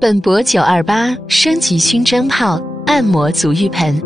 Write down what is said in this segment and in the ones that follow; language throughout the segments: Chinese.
本博九二八升级熏蒸泡按摩足浴盆，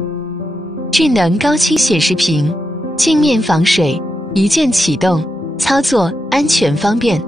智能高清显示屏，镜面防水，一键启动，操作安全方便。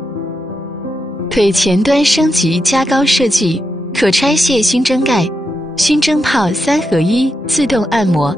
腿前端升级加高设计，可拆卸熏蒸盖，熏蒸泡三合一自动按摩，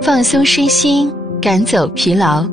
放松身心，赶走疲劳。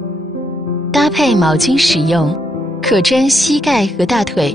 搭配毛巾使用，可蒸膝盖和大腿。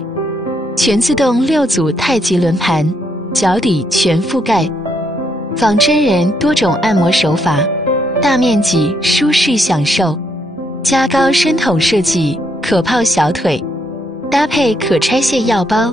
全自动六组太极轮盘，脚底全覆盖，仿真人多种按摩手法，大面积舒适享受。加高深筒设计，可泡小腿，搭配可拆卸药包，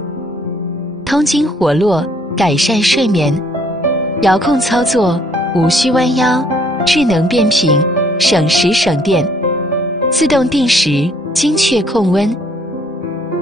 通经活络，改善睡眠。遥控操作，无需弯腰，智能变频，省时省电，自动定时，精确控温。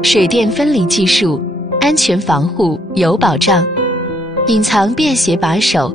水电分离技术，安全防护有保障。隐藏便携把手，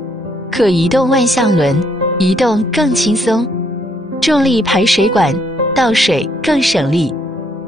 可移动万向轮，移动更轻松。重力排水管，倒水更省力。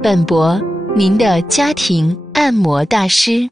本博，您的家庭按摩大师。